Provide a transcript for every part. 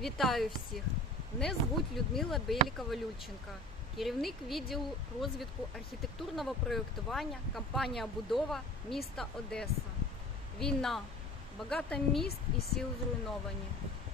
Вітаю всіх! Мене звуть Людмила Белікова-Люльченка, керівник відділу розвитку архітектурного проєктування компанія Будова міста Одеса. Війна, багато міст і сіл зруйновані.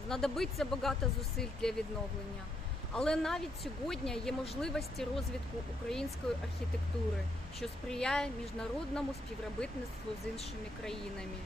Знадобиться багато зусиль для відновлення. Але навіть сьогодні є можливості розвитку української архітектури, що сприяє міжнародному співробітництву з іншими країнами.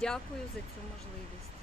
Дякую за цю можливість.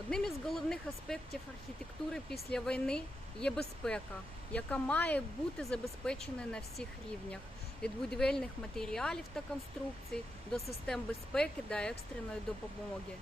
Одним із головних аспектів архітектури після війни є безпека, яка має бути забезпечена на всіх рівнях від будівельних матеріалів та конструкцій до систем безпеки та екстреної допомоги.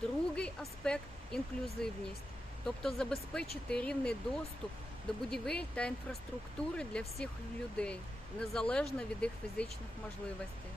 Другий аспект інклюзивність, тобто забезпечити рівний доступ до будівель та інфраструктури для всіх людей, незалежно від їх фізичних можливостей.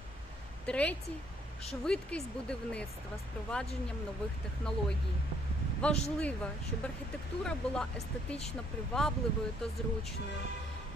Третій швидкість будівництва з впровадженням нових технологій. Важливо, щоб архітектура була естетично привабливою та зручною.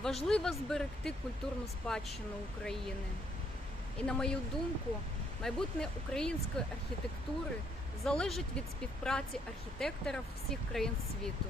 Важливо зберегти культурну спадщину України. І на мою думку, майбутнє української архітектури залежить від співпраці архітекторів всіх країн світу.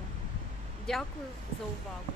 Дякую за увагу.